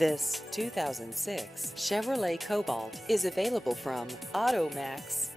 This 2006 Chevrolet Cobalt is available from Auto Maxx.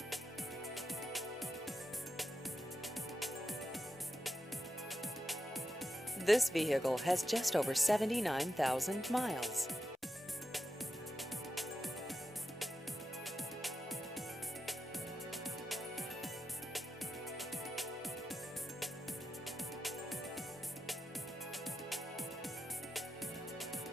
This vehicle has just over 79,000 miles.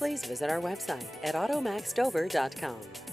Please visit our website at AutoMaxxDover.com.